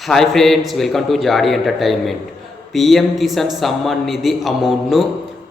Hi friends welcome to Jadi entertainment PM Kisan Samman Nidhi అమౌంట్ను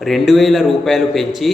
రెండు వేల రూపాయలు పెంచి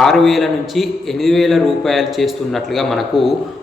ఆరు వేల నుంచి ఎనిమిది వేల రూపాయలు చేస్తున్నట్లుగా మనకు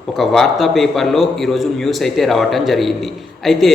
ఒక వార్తా పేపర్లో ఈరోజు న్యూస్ అయితే రావటం జరిగింది. అయితే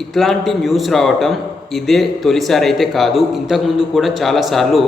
ఇట్లాంటి న్యూస్ రావటం ఇదే తొలిసారి అయితే కాదు ఇంతకుముందు కూడా చాలాసార్లు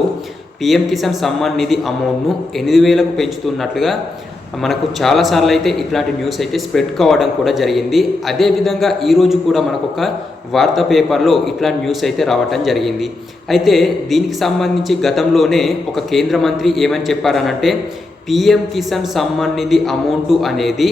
పిఎం కిసాన్ సమ్మాన్ నిధి అమౌంట్ను ఎనిమిది వేలకు పెంచుతున్నట్లుగా మనకు చాలాసార్లు అయితే ఇట్లాంటి న్యూస్ అయితే స్ప్రెడ్ కావడం కూడా జరిగింది. అదేవిధంగా ఈరోజు కూడా మనకు ఒక వార్తా పేపర్లో ఇట్లాంటి న్యూస్ అయితే రావటం జరిగింది. అయితే దీనికి సంబంధించి గతంలోనే ఒక కేంద్ర మంత్రి ఏమని చెప్పారనంటే పిఎం కిసాన్ సమ్మాన్ నిధి అమౌంట్ అనేది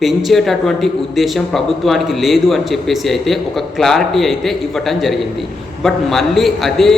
పెంచేటటువంటి ఉద్దేశం ప్రభుత్వానికి లేదు అని చెప్పేసి అయితే ఒక క్లారిటీ అయితే ఇవ్వటం జరిగింది. బట్ మళ్ళీ అదే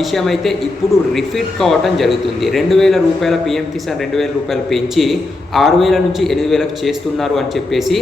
విషయం అయితే ఇప్పుడు రిపీట్ కావటం జరుగుతుంది. రెండు వేల రూపాయల పిఎం కిసాన్ రెండు వేల రూపాయలు పెంచి ఆరు వేల నుంచి ఎనిమిది వేలకు చేస్తున్నారు అని చెప్పేసి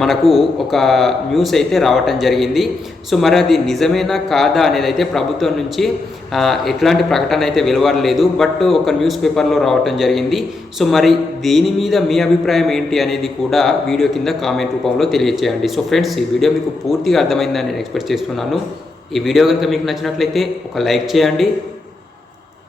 మనకు ఒక న్యూస్ అయితే రావటం జరిగింది. సో మరి అది నిజమేనా కాదా అనేది అయితే ప్రభుత్వం నుంచి ఎట్లాంటి ప్రకటన అయితే వెలువడలేదు. బట్ ఒక న్యూస్ పేపర్లో రావటం జరిగింది. సో మరి దీని మీద మీ అభిప్రాయం ఏంటి అనేది కూడా వీడియో కింద కామెంట్ రూపంలో తెలియచేయండి. సో ఫ్రెండ్స్ ఈ వీడియో మీకు పూర్తిగా అర్థమైందని నేను ఎక్స్పెక్ట్ చేస్తున్నాను. ఈ వీడియో కనుక మీకు నచ్చినట్లయితే ఒక లైక్ చేయండి.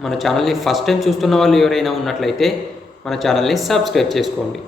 మన ఛానల్ని ఫస్ట్ టైం చూస్తున్న వాళ్ళు ఎవరైనా ఉన్నట్లయితే మన ఛానల్ని సబ్స్క్రైబ్ చేసుకోండి.